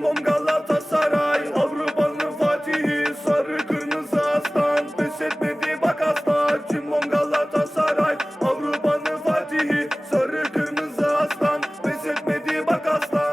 Cimbom Galatasaray Avrupa'nın fatihi Sarı kırmızı aslan. Pes etmedi bak asla Cimbom Galatasaray Avrupa'nın fatihi Sarı kırmızı aslan. Pes etmedi bak asla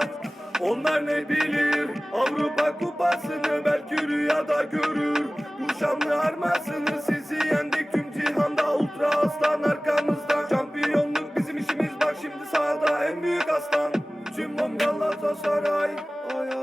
Onlar ne bilir? Avrupa kupasını belki rüyada görür. Kuşamlı armasını sizi yendik. Tüm cihanda Ultra aslan arkamızda. Şampiyonluk bizim işimiz bak şimdi sahada en büyük aslan. Cimbom Galatasaray Oh, yeah.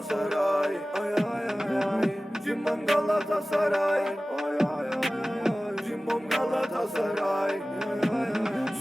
Galatasaray. Ay ay ay ay. Cimbom Galatasaray. Ay ay ay ay. Cimbom Galatasaray.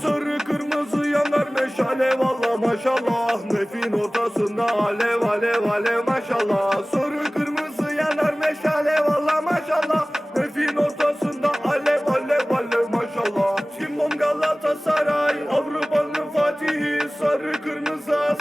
Sarı kırmızı yanar meşale valla maşallah. Nefin ortasında alev alev alev maşallah. Sarı kırmızı yanar meşale valla maşallah. Nefin ortasında alev alev alev maşallah. Cimbom Galatasaray Avrupa'nın fatihi. Sarı kırmızı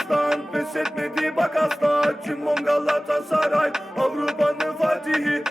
aslan Pes etmedi bak asla. Cimbom Galatasaray Avrupa'nın Fatihi